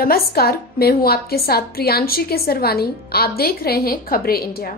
नमस्कार, मैं हूँ आपके साथ प्रियांशी के सरवानी आप देख रहे हैं खबरें इंडिया।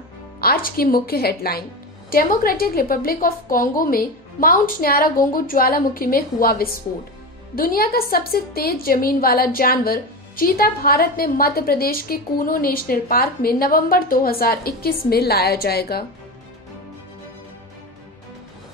आज की मुख्य headline Democratic Republic of Congo में माउंट न्यारा गोंगो ज्वालामुखी में हुआ विस्फोट। दुनिया का सबसे तेज ज़मीन वाला जानवर चीता भारत में मध्य प्रदेश के कूनो नेशनल पार्क में नवंबर 2021 में लाया जाएगा।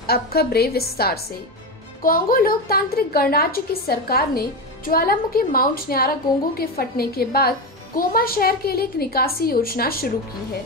अब खबरें विस्तार से। कांगो लोकतांत्रिक गणराज्य की सरकार ने ज्वालामुखी माउंट न्यारा गोंगो के फटने के बाद गोमा शहर के लिए एक निकासी योजना शुरू की है।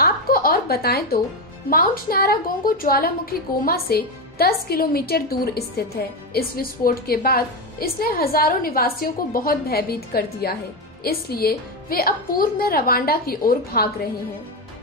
आपको और बताएँ तो माउंट न्यारा गोंगो ज्वालामुखी गोमा से 10 किलोमीटर दूर स्थित है। इस विस्फोट के बाद इसने हज़ारों निवासियों को बहुत भयभीत कर दिया है। इसलिए वे अब पूर्व में रवांडा की ओर भाग रहे हैं।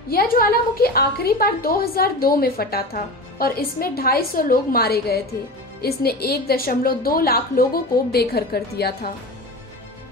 यह ज्वालामुखी आखिरी बार 2002 में फटा था। और इसमें 250 लोग मारे गए थे। इसने एक दशमलव दो लाख लोगों को बेघर कर दिया था।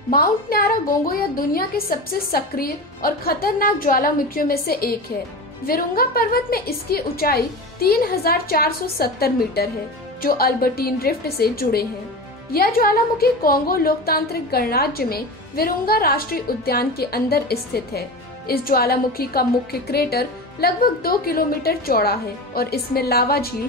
माउंट न्यारा गोंगो या दुनिया के सबसे सक्रिय और खतरनाक ज्वालामुखियों में से एक है। विरुंगा पर्वत में इसकी ऊंचाई 3,470 मीटर है जो अल्बर्टीन रिफ्ट से जुड़े हैं। यह ज्वालामुखी कोंगो लोकतांत्रिक गणराज्य में विरुंगा राष्ट्रीय उद्यान के अंदर स्थित है। इस ज्वालामुखी का मुख्य क्रेटर लगभग दो किलोमीटर चौड़ा है और इसमें लावा झील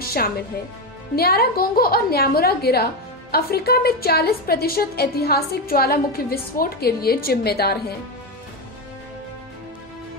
शामिल है। न्यारा गोंगो और न्यामुरा गिरा अफ्रीका में 40 प्रतिशत ऐतिहासिक ज्वालामुखी विस्फोट के लिए जिम्मेदार हैं।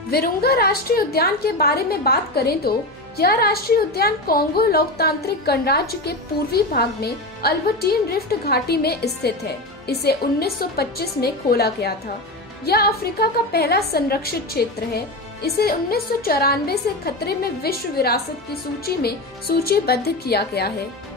विरुंगा राष्ट्रीय उद्यान के बारे में बात करें तो यह राष्ट्रीय उद्यान कोंगो लोकतांत्रिक गणराज्य के पूर्वी भाग में अल्बर्टीन रिफ्ट घाटी में स्थित है। इसे 1925 में खोला गया था। यह अफ्रीका का पहला संरक्षित क्षेत्र है इसे उन्नीस से खतरे में विश्व विरासत की सूची में सूचीबद्ध किया गया है।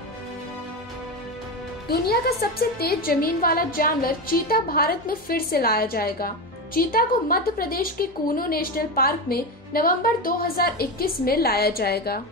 दुनिया का सबसे तेज ज़मीन वाला जानवर चीता भारत में फिर से लाया जाएगा। चीता को मध्य प्रदेश के कूनो नेशनल पार्क में नवंबर 2021 में लाया जाएगा।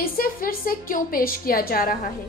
इसे फिर से क्यों पेश किया जा रहा है?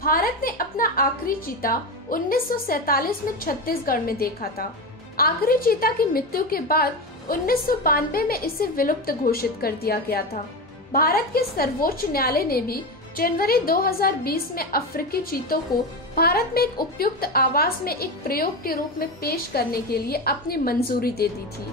भारत ने अपना आखिरी चीता उन्नीस में छत्तीसगढ़ में देखा था। आखिरी चीता की मृत्यु के बाद उन्नीस सौ बानवे में इसे विलुप्त घोषित कर दिया गया था। भारत के सर्वोच्च न्यायालय ने भी जनवरी 2020 में अफ्रीकी चीतों को भारत में एक उपयुक्त आवास में एक प्रयोग के रूप में पेश करने के लिए अपनी मंजूरी दे दी थी।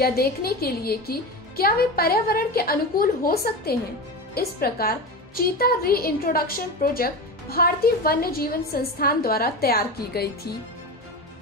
यह देखने के लिए कि क्या वे पर्यावरण के अनुकूल हो सकते हैं। इस प्रकार चीता री इंट्रोडक्शन प्रोजेक्ट भारतीय वन्य जीवन संस्थान द्वारा तैयार की गई थी।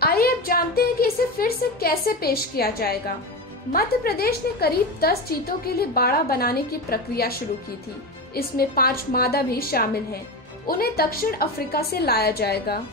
आइए अब जानते हैं कि इसे फिर से कैसे पेश किया जाएगा। मध्य प्रदेश ने करीब 10 चीतों के लिए बाड़ा बनाने की प्रक्रिया शुरू की थी। इसमें पाँच मादा भी शामिल हैं। उन्हें दक्षिण अफ्रीका से लाया जाएगा।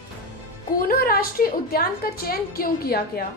कूनो राष्ट्रीय उद्यान का चयन क्यों किया गया?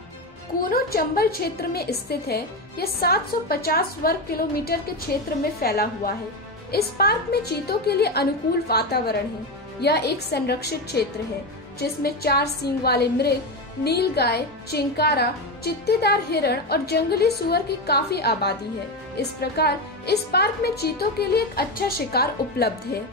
कूनो चंबल क्षेत्र में स्थित है। यह 750 वर्ग किलोमीटर के क्षेत्र में फैला हुआ है। इस पार्क में चीतों के लिए अनुकूल वातावरण है। यह एक संरक्षित क्षेत्र है। जिसमें चार सींग वाले मृग, नील गाय, चिंकारा, चित्तीदार हिरण और जंगली सुअर की काफ़ी आबादी है। इस प्रकार इस पार्क में चीतों के लिए एक अच्छा शिकार उपलब्ध है।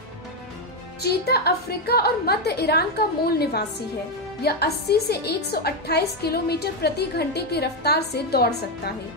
चीता अफ्रीका और मध्य ईरान का मूल निवासी है। यह 80 से 128 किलोमीटर प्रति घंटे की रफ्तार से दौड़ सकता है।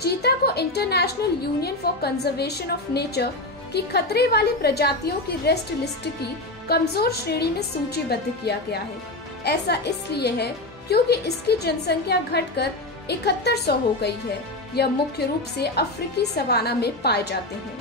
चीता को International Union for Conservation of Nature की खतरे वाली प्रजातियों की रेस्ट लिस्ट की कमज़ोर श्रेणी में सूचीबद्ध किया गया है। ऐसा इसलिए है क्योंकि इसकी जनसंख्या घटकर इकहत्तर सौ हो गई है। यह मुख्य रूप से अफ्रीकी सवाना में पाए जाते हैं।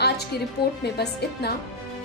आज की रिपोर्ट में बस इतना।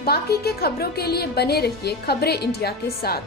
बाकी के खबरों के लिए बने रहिए खबरें इंडिया के साथ।